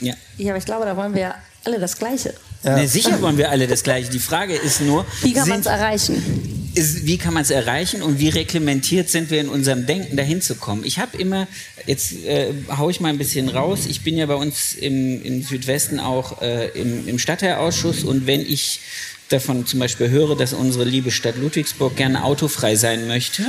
Ja. ja, aber ich glaube, da wollen wir alle das Gleiche. Ja. Nee, sicher wollen wir alle das Gleiche. Die Frage ist nur, wie kann man es erreichen? Ist, wie kann man es erreichen und wie reglementiert sind wir in unserem Denken, dahin zu kommen? Ich habe immer, jetzt äh, haue ich mal ein bisschen raus, ich bin ja bei uns im, im Südwesten auch äh, im, im Stadtteilausschuss und wenn ich davon zum Beispiel höre, dass unsere liebe Stadt Ludwigsburg gerne autofrei sein möchte,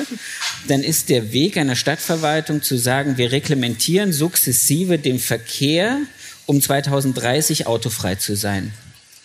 dann ist der Weg einer Stadtverwaltung zu sagen, wir reglementieren sukzessive den Verkehr um 2030 autofrei zu sein.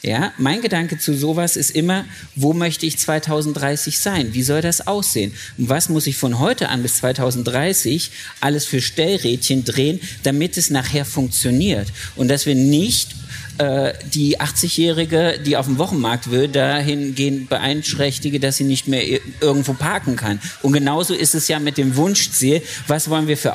Ja, mein Gedanke zu sowas ist immer, wo möchte ich 2030 sein? Wie soll das aussehen? Und was muss ich von heute an bis 2030 alles für Stellrädchen drehen, damit es nachher funktioniert? Und dass wir nicht äh, die 80-Jährige, die auf dem Wochenmarkt will, dahingehend beeinträchtige, dass sie nicht mehr irgendwo parken kann. Und genauso ist es ja mit dem Wunschziel, was wollen wir für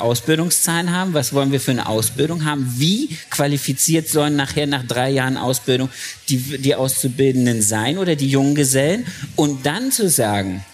Ausbildungszahlen haben, was wollen wir für eine Ausbildung haben, wie qualifiziert sollen nachher nach drei Jahren Ausbildung die, die Auszubildenden sein oder die jungen Gesellen und dann zu sagen,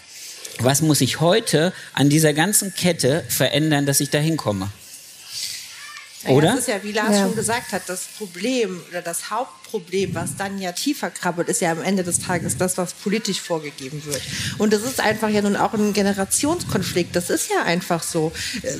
was muss ich heute an dieser ganzen Kette verändern, dass ich da hinkomme? Oder? Das ist ja, wie Lars ja. schon gesagt hat, das Problem oder das Hauptproblem, was dann ja tiefer krabbelt, ist ja am Ende des Tages das, was politisch vorgegeben wird. Und das ist einfach ja nun auch ein Generationskonflikt. Das ist ja einfach so äh,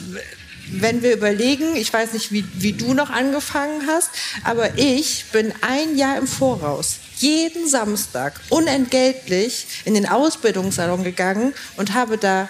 wenn wir überlegen, ich weiß nicht, wie, wie du noch angefangen hast, aber ich bin ein Jahr im Voraus jeden Samstag unentgeltlich in den Ausbildungssalon gegangen und habe da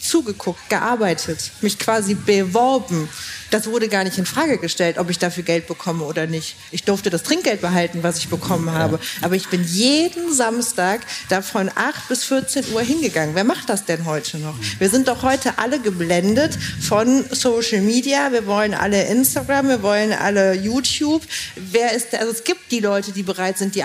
zugeguckt, gearbeitet, mich quasi beworben. Das wurde gar nicht in Frage gestellt, ob ich dafür Geld bekomme oder nicht. Ich durfte das Trinkgeld behalten, was ich bekommen habe. Aber ich bin jeden Samstag da von 8 bis 14 Uhr hingegangen. Wer macht das denn heute noch? Wir sind doch heute alle geblendet von Social Media. Wir wollen alle Instagram, wir wollen alle YouTube. Wer ist, also es gibt die Leute, die bereit sind, die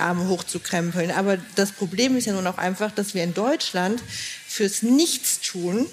Arme hochzukrempeln. Aber das Problem ist ja nur noch einfach, dass wir in Deutschland fürs Nichtstun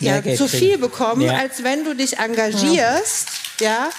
ja, Geld zu viel bekommen, ja. als wenn du dich engagierst, ja. ja.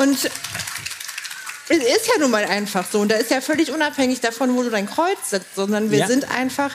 Und es ist ja nun mal einfach so. Und da ist ja völlig unabhängig davon, wo du dein Kreuz setzt, sondern wir ja. sind einfach,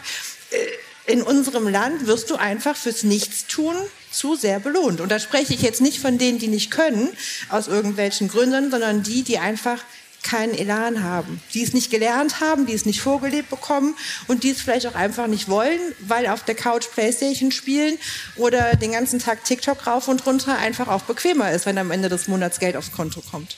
äh, in unserem Land wirst du einfach fürs Nichtstun zu sehr belohnt. Und da spreche ich jetzt nicht von denen, die nicht können, aus irgendwelchen Gründen, sondern die, die einfach keinen Elan haben, die es nicht gelernt haben, die es nicht vorgelebt bekommen und die es vielleicht auch einfach nicht wollen, weil auf der Couch Playstation spielen oder den ganzen Tag TikTok rauf und runter einfach auch bequemer ist, wenn am Ende des Monats Geld aufs Konto kommt.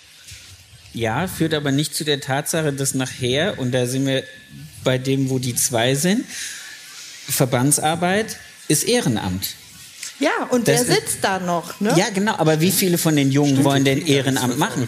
Ja, führt aber nicht zu der Tatsache, dass nachher, und da sind wir bei dem, wo die zwei sind, Verbandsarbeit ist Ehrenamt. Ja, und das wer sitzt da noch? Ne? Ja, genau, aber wie viele von den Jungen Stimmt, wollen denn Ehrenamt machen?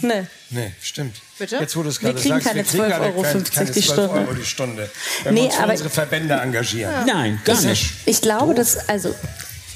Ne? Nee. Nee, stimmt. Bitte? Jetzt, wo du es Wir gerade kriegen sagst, keine wir kriegen 12,50 keine, Euro keine, keine die 12 Stunde. Euro die Stunde. Wenn Nee, wir uns für aber- unsere Verbände engagieren. Nein, gar Das nicht. Ich glaube, dass, also,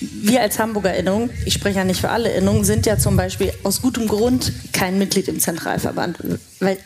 wir als Hamburger Innung, ich spreche ja nicht für alle Innungen, sind ja zum Beispiel aus gutem Grund kein Mitglied im Zentralverband. Weil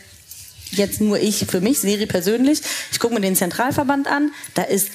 jetzt nur ich für mich, Siri persönlich, ich gucke mir den Zentralverband an, da ist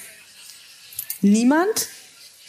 niemand,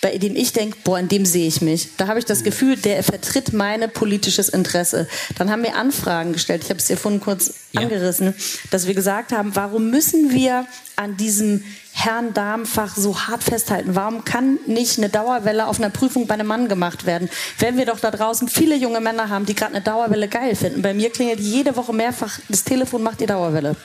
bei dem ich denke, boah, in dem sehe ich mich. Da habe ich das Gefühl, der vertritt mein politisches Interesse. Dann haben wir Anfragen gestellt, ich habe es dir vorhin kurz Ja. angerissen, dass wir gesagt haben, warum müssen wir an diesem Herrn-Darm-Fach so hart festhalten? Warum kann nicht eine Dauerwelle auf einer Prüfung bei einem Mann gemacht werden? Wenn wir doch da draußen viele junge Männer haben, die gerade eine Dauerwelle geil finden. Bei mir klingelt jede Woche mehrfach, das Telefon macht die Dauerwelle.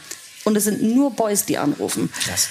Und es sind nur Boys, die anrufen. Krass.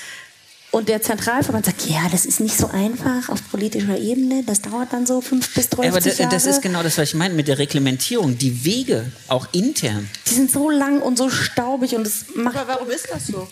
Und der Zentralverband sagt, ja, das ist nicht so einfach auf politischer Ebene, das dauert dann so fünf bis 30 Ja, aber das, Jahre. das ist genau das, was ich meine mit der Reglementierung. Die Wege, auch intern. Die sind so lang und so staubig und es macht Aber warum ist das so?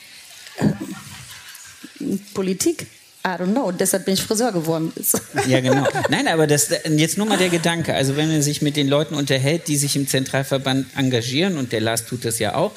Politik. I don't know. Deshalb bin ich Friseur geworden. Ja, genau. Nein, aber das, jetzt nur mal der Gedanke. Also wenn man sich mit den Leuten unterhält, die sich im Zentralverband engagieren, und der Lars tut das ja auch,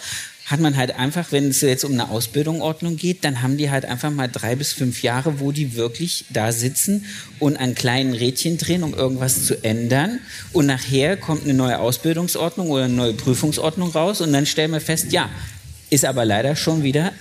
hat man halt einfach, wenn es jetzt um eine Ausbildungsordnung geht, dann haben die halt einfach mal drei bis fünf Jahre, wo die wirklich da sitzen und an kleinen Rädchen drehen, um irgendwas zu ändern. Und nachher kommt eine neue Ausbildungsordnung oder eine neue Prüfungsordnung raus und dann stellen wir fest, ja, ist aber leider schon wieder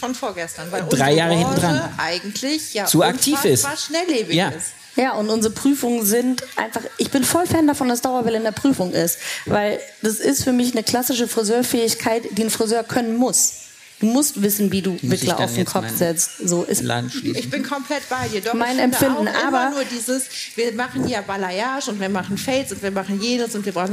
Von vorgestern, weil Drei Jahre hinten dran. eigentlich ja Zu aktiv ist. schnelllebig Ja. ist. Ja, und unsere Prüfungen sind einfach, ich bin voll Fan davon, dass Dauerwelle in der Prüfung ist. Weil das ist für mich eine klassische Friseurfähigkeit, die ein Friseur können muss. Du musst wissen, wie du Wickler auf den Kopf setzt. So ist. Ich bin komplett bei dir. Doch, Mein Empfinden, auch aber- immer nur dieses, wir machen ja Balayage und wir machen Fades und wir machen jenes und wir brauchen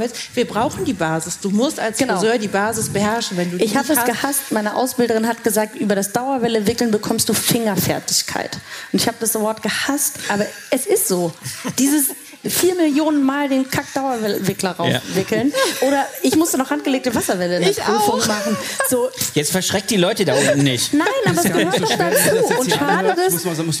das. Wir brauchen die Basis. Du musst als Genau. Friseur die Basis beherrschen. Wenn du die Ich habe es gehasst. Meine Ausbilderin hat gesagt, über das Dauerwelle wickeln bekommst du Fingerfertigkeit. Und ich habe das Wort gehasst, aber es ist so. Dieses vier Millionen Mal den Kack-Dauerwickler rauswickeln. Oder ich musste noch handgelegte Wasserwelle in der Ich Prüfung auch. machen. So, Jetzt verschreckt die Leute da unten nicht. nein, aber es gehört doch dazu. Und schade, dass muss man, muss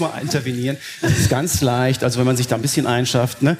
man intervenieren. Das ist ganz leicht, also wenn man sich da ein bisschen einschafft. Ne?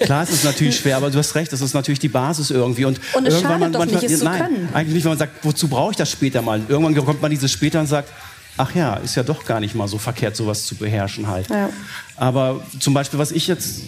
Klar, es ist natürlich schwer, aber du hast recht, das ist natürlich die Basis irgendwie. Und, Und es irgendwann schadet doch nicht, es zu nein, können. eigentlich nicht, wenn man sagt, wozu brauche ich das später mal? Irgendwann kommt man dieses später und sagt, ach ja, ist ja doch gar nicht mal so verkehrt, sowas zu beherrschen halt. Ja. Aber zum Beispiel, was ich jetzt,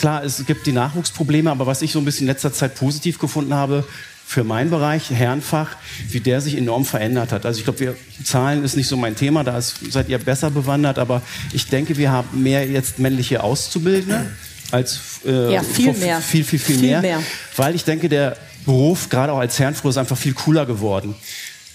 klar, es gibt die Nachwuchsprobleme, aber was ich so ein bisschen in letzter Zeit positiv gefunden habe, für meinen Bereich, Herrenfach, wie der sich enorm verändert hat. Also ich glaube, wir Zahlen ist nicht so mein Thema, da ist, seid ihr besser bewandert, aber ich denke, wir haben mehr jetzt männliche Auszubildende als äh, Ja, viel mehr. Viel, viel, viel, Viel mehr, mehr. Weil ich denke, der Beruf, gerade auch als Herrenfriseur, ist einfach viel cooler geworden.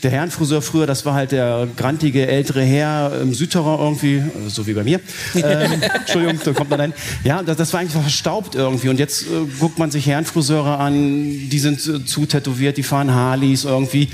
Der Herrenfriseur früher, das war halt der grantige ältere Herr im Südterrain irgendwie, äh, so wie bei mir. Ähm, Entschuldigung, da kommt man dann. Ja, das, das war eigentlich verstaubt irgendwie. Und jetzt äh, guckt man sich Herrenfriseure an, die sind äh, zu tätowiert, die fahren Harleys irgendwie.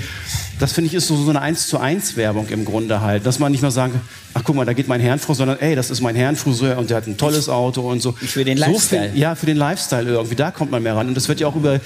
Das finde ich ist so, so eine 1 zu 1 Werbung im Grunde halt. Dass man nicht mehr sagen, ach guck mal, da geht mein Herrenfriseur, sondern ey, das ist mein Herrenfriseur und der hat ein tolles Auto und so. Für den So Lifestyle. find- ja, für den Lifestyle irgendwie. Da kommt man mehr ran. Und das wird ja auch über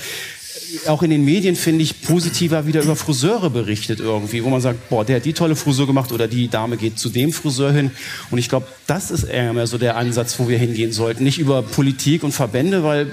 auch in den Medien finde ich positiver wieder über Friseure berichtet irgendwie, wo man sagt, boah, der hat die tolle Frisur gemacht oder die Dame geht zu dem Friseur hin. Und ich glaube, das ist eher mehr so der Ansatz, wo wir hingehen sollten. Nicht über Politik und Verbände, weil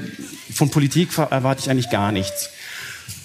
von Politik erwarte ich eigentlich gar nichts,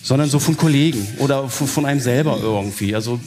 sondern so von Kollegen oder von, einem selber irgendwie. Also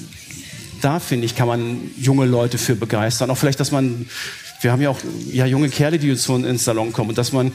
da finde ich, kann man junge Leute für begeistern. Auch vielleicht, dass man, wir haben ja auch ja, junge Kerle, die jetzt so ins Salon kommen und dass man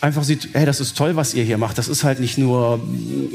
einfach sieht, hey, das ist toll, was ihr hier macht. Das ist halt nicht nur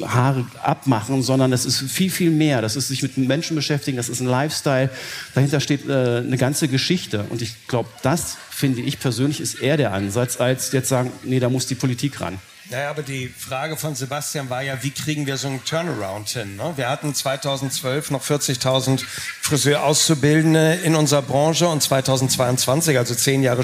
Haare abmachen, sondern das ist viel, viel mehr. Das ist sich mit Menschen beschäftigen, das ist ein Lifestyle. Dahinter steht äh, eine ganze Geschichte. Und ich glaube, das finde ich persönlich ist eher der Ansatz, als jetzt sagen, nee, da muss die Politik ran. Naja, aber die Frage von Sebastian war ja, wie kriegen wir so einen Turnaround hin? Ne? Wir hatten 2012 noch 40.000 Friseurauszubildende in unserer Branche und 2022, also zehn Jahre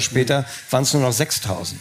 später, waren es nur noch 6.000.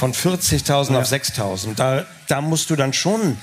Von 40.000 auf 6.000. Da, da musst du dann schon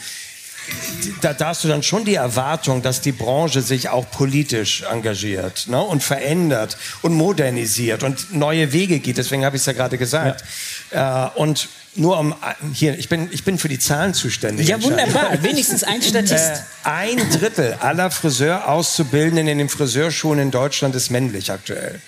da, da hast du dann schon die Erwartung, dass die Branche sich auch politisch engagiert ne? und verändert und modernisiert und neue Wege geht. Deswegen habe ich es ja gerade gesagt. Äh, und nur um hier, ich bin, ich bin für die Zahlen zuständig. Ja, wunderbar. Wenigstens ein Statist. Äh, ein Drittel aller Friseurauszubildenden in den Friseurschulen in Deutschland ist männlich aktuell.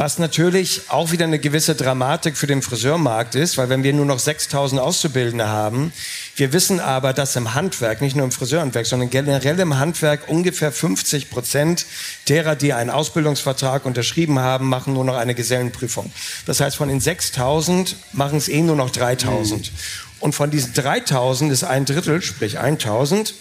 Was natürlich auch wieder eine gewisse Dramatik für den Friseurmarkt ist, weil wenn wir nur noch 6000 Auszubildende haben, wir wissen aber, dass im Handwerk, nicht nur im Friseurhandwerk, sondern generell im Handwerk ungefähr 50 Prozent derer, die einen Ausbildungsvertrag unterschrieben haben, machen nur noch eine Gesellenprüfung. Das heißt, von den 6000 machen es eh nur noch 3000. Mhm. Und von diesen 3000 ist ein Drittel, sprich 1000,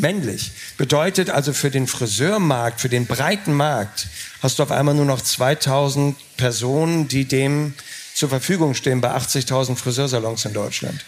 männlich. Bedeutet also für den Friseurmarkt, für den breiten Markt, hast du auf einmal nur noch 2000 Personen, die dem zur Verfügung stehen bei 80.000 Friseursalons in Deutschland.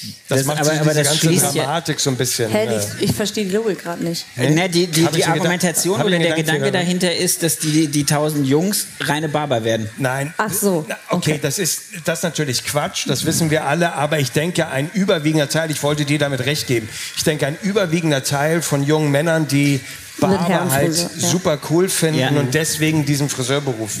Das, das macht aber, aber das ganze Dramatik ja, so ein bisschen. Hä, äh, ich, ich verstehe die Logik gerade nicht. Äh, ne, die die, die Argumentation oder der Gedanke dahinter ist, dass die, die tausend Jungs reine Barber werden. Nein. Ach so. Okay, okay, das ist das ist natürlich Quatsch, das wissen wir alle, aber ich denke, ein überwiegender Teil, ich wollte dir damit recht geben, ich denke, ein überwiegender Teil von jungen Männern, die Barber halt ja. super cool finden ja. und deswegen diesen Friseurberuf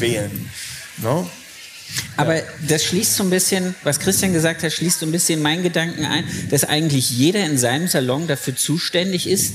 wählen. No? Aber das schließt so ein bisschen, was Christian gesagt hat, schließt so ein bisschen meinen Gedanken ein, dass eigentlich jeder in seinem Salon dafür zuständig ist,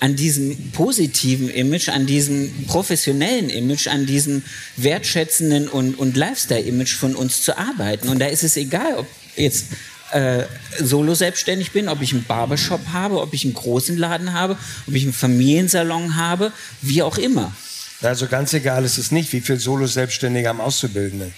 an diesem positiven Image, an diesem professionellen Image, an diesem wertschätzenden und, und Lifestyle-Image von uns zu arbeiten. Und da ist es egal, ob jetzt äh, solo selbstständig bin, ob ich einen Barbershop habe, ob ich einen großen Laden habe, ob ich einen Familiensalon habe, wie auch immer. Also ganz egal ist es nicht, wie viel Solo-Selbstständige am Auszubildenden.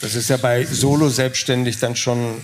Das ist ja bei Solo-Selbstständig dann schon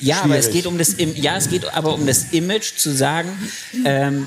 ja, aber es geht um das, ja, es geht aber um das Image zu sagen. Ähm,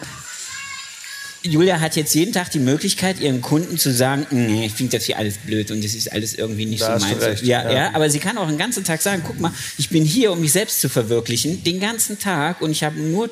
Julia hat jetzt jeden Tag die Möglichkeit, ihren Kunden zu sagen, nee, ich finde das hier alles blöd und das ist alles irgendwie nicht da so meins. Ja, ja, ja, aber sie kann auch den ganzen Tag sagen, guck mal, ich bin hier, um mich selbst zu verwirklichen, den ganzen Tag und ich habe nur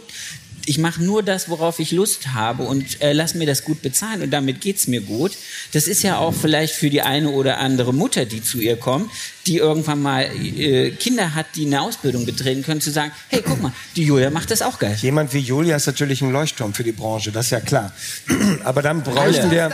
ich mache nur das, worauf ich Lust habe und äh, lass mir das gut bezahlen und damit geht's mir gut. Das ist ja auch vielleicht für die eine oder andere Mutter, die zu ihr kommt, die irgendwann mal äh, Kinder hat, die eine Ausbildung betreten können, zu sagen, hey, guck mal, die Julia macht das auch geil. Jemand wie Julia ist natürlich ein Leuchtturm für die Branche, das ist ja klar. aber dann bräuchten wir...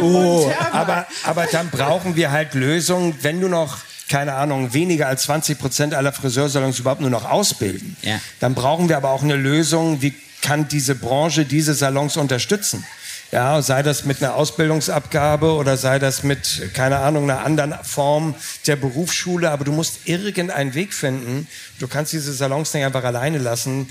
Oh, aber, aber dann brauchen wir halt Lösungen, wenn du noch keine Ahnung, weniger als 20 Prozent aller Friseursalons überhaupt nur noch ausbilden. Ja. Dann brauchen wir aber auch eine Lösung, wie kann diese Branche diese Salons unterstützen. Ja, sei das mit einer Ausbildungsabgabe oder sei das mit, keine Ahnung, einer anderen Form der Berufsschule. Aber du musst irgendeinen Weg finden. Du kannst diese Salons nicht einfach alleine lassen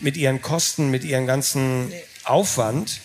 mit ihren Kosten, mit ihrem ganzen Aufwand.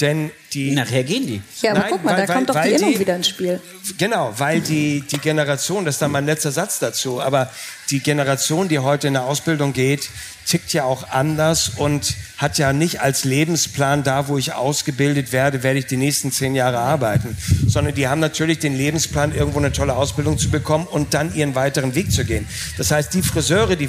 Denn die. Nachher gehen die. Ja, aber Nein, guck mal, weil, da kommt doch die Innung wieder ins Spiel. Genau, weil die, die Generation, das ist dann mein letzter Satz dazu, aber die Generation, die heute in der Ausbildung geht, tickt ja auch anders und hat ja nicht als Lebensplan, da wo ich ausgebildet werde, werde ich die nächsten zehn Jahre arbeiten, sondern die haben natürlich den Lebensplan, irgendwo eine tolle Ausbildung zu bekommen und dann ihren weiteren Weg zu gehen. Das heißt, die Friseure, die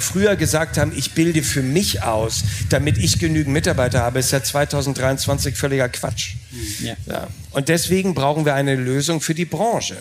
früher gesagt haben, ich bilde für mich aus, damit ich genügend Mitarbeiter habe, ist ja 2023 völliger Quatsch. Ja. ja. Und deswegen brauchen wir eine Lösung für die Branche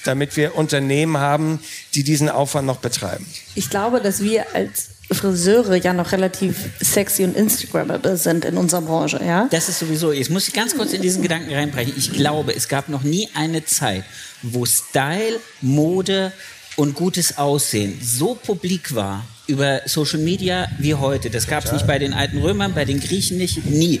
damit wir Unternehmen haben, die diesen Aufwand noch betreiben. Ich glaube, dass wir als Friseure ja noch relativ sexy und Instagrammable sind in unserer Branche, ja? Das ist sowieso, jetzt muss ich ganz kurz in diesen Gedanken reinbrechen. Ich glaube, es gab noch nie eine Zeit, wo Style, Mode und gutes Aussehen so publik war über Social Media wie heute. Das gab es nicht bei den alten Römern, bei den Griechen nicht, nie.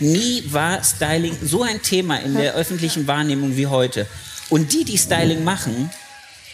Nie war Styling so ein Thema in der öffentlichen Wahrnehmung wie heute. Und die, die Styling machen,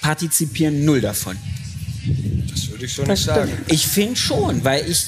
partizipieren null davon. Das würde ich so nicht sagen. Ich finde schon, weil ich,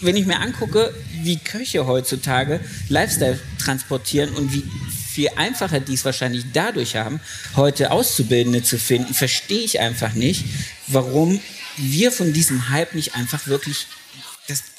wenn ich mir angucke, wie Köche heutzutage Lifestyle transportieren und wie viel einfacher die es wahrscheinlich dadurch haben, heute Auszubildende zu finden, verstehe ich einfach nicht, warum wir von diesem Hype nicht einfach wirklich.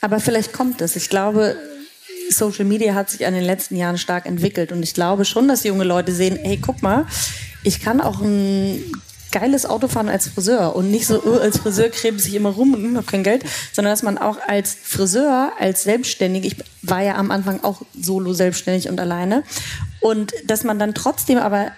Aber vielleicht kommt es. Ich glaube, Social Media hat sich in den letzten Jahren stark entwickelt und ich glaube schon, dass junge Leute sehen, hey, guck mal, ich kann auch ein geiles Auto fahren als Friseur und nicht so, oh, als Friseur krebs ich immer rum und habe kein Geld, sondern dass man auch als Friseur, als Selbstständig, ich war ja am Anfang auch solo selbstständig und alleine, und dass man dann trotzdem aber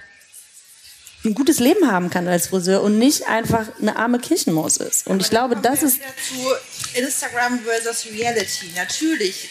ein gutes Leben haben kann als Friseur und nicht einfach eine arme Kirchenmaus ist. Und ich glaube, das ist... Zu Instagram versus Reality. Natürlich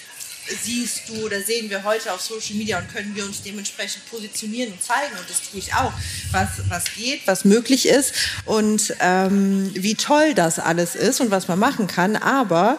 siehst du oder sehen wir heute auf Social Media und können wir uns dementsprechend positionieren und zeigen, und das tue ich auch, was, was geht, was möglich ist und ähm, wie toll das alles ist und was man machen kann. Aber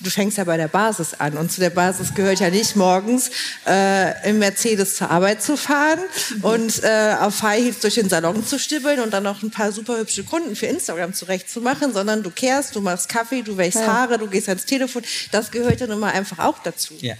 du fängst ja bei der Basis an. Und zu der Basis gehört ja nicht morgens äh, im Mercedes zur Arbeit zu fahren mhm. und äh, auf High Heels durch den Salon zu stibbeln und dann noch ein paar super hübsche Kunden für Instagram zurechtzumachen, sondern du kehrst, du machst Kaffee, du wäschst ja. Haare, du gehst ans Telefon. Das gehört ja nun mal einfach auch dazu. Ja.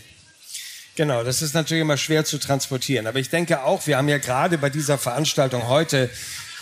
Genau, das ist natürlich immer schwer zu transportieren. Aber ich denke auch, wir haben ja gerade bei dieser Veranstaltung heute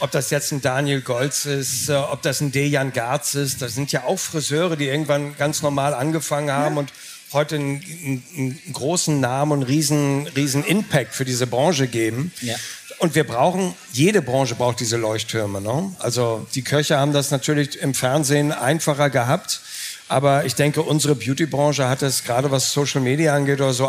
ob das jetzt ein Daniel Golz ist, äh, ob das ein Dejan Garz ist, das sind ja auch Friseure, die irgendwann ganz normal angefangen haben ja. und heute einen, einen, einen, großen Namen und riesen, riesen Impact für diese Branche geben. Ja. Und wir brauchen, jede Branche braucht diese Leuchttürme. Ne? Also die Köche haben das natürlich im Fernsehen einfacher gehabt. Aber ich denke, unsere Beauty-Branche hat es gerade was Social Media angeht oder so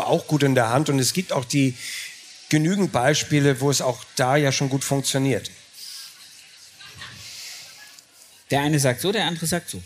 auch gut in der Hand. Und es gibt auch die genügend Beispiele, wo es auch da ja schon gut funktioniert. Der eine sagt so, der andere sagt so.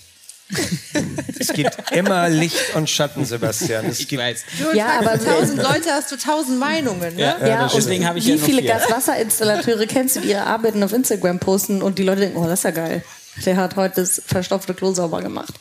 es gibt immer Licht und Schatten, Sebastian. Es ich gibt weiß. Du ja, aber tausend Leute hast du tausend Meinungen. Ne? Ja, ja deswegen habe ich Wie ja viele Gaswasserinstallateure kennst du, die ihre Arbeiten auf Instagram posten und die Leute denken, oh, das ist ja geil. Der hat heute das verstopfte Klo sauber gemacht.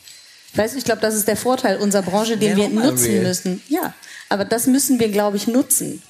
Weißt du, ich glaube, das ist der Vorteil unserer Branche, den wir nutzen müssen. Ja, aber das müssen wir, glaube ich, nutzen.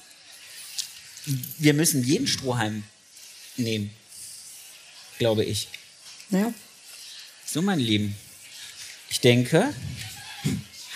Wir müssen jeden Strohhalm nehmen, glaube ich. Ja. So, meine Lieben, ich denke,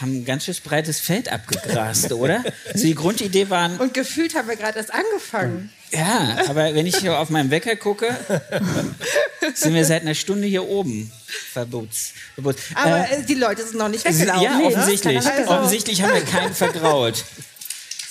haben ein ganz schön breites Feld abgegrast, oder? Also die Grundidee waren. Und gefühlt haben wir gerade erst angefangen. Ja, aber wenn ich hier auf meinen Wecker gucke, sind wir seit einer Stunde hier oben. Verbots. Verbots. Aber äh, die Leute sind noch nicht weggelaufen. Ja, offensichtlich. Also. Offensichtlich haben wir keinen vergrault.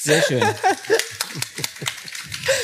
Sehr schön.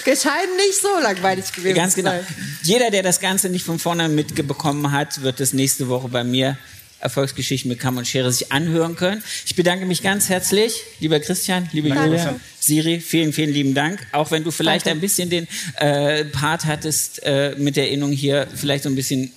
Gescheiden nicht so langweilig gewesen. Ganz genau. Jeder, der das Ganze nicht von vorne mitbekommen hat, wird es nächste Woche bei mir Erfolgsgeschichten mit Kamm und Schere sich anhören können. Ich bedanke mich ganz herzlich, lieber Christian, liebe Danke. Julia, Siri, vielen, vielen lieben Dank. Auch wenn du vielleicht Danke. ein bisschen den äh, Part hattest äh, mit der Erinnerung hier, vielleicht so ein bisschen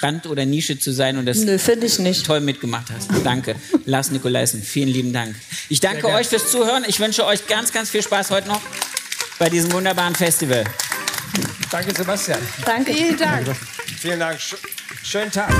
Rand oder Nische zu sein und das Nö, ich nicht. toll mitgemacht hast. Danke. Lars Nikolaisen, vielen lieben Dank. Ich danke euch fürs Zuhören. Ich wünsche euch ganz, ganz viel Spaß heute noch bei diesem wunderbaren Festival. Danke, Sebastian. Danke. Vielen Dank. Vielen Dank. Schönen Tag.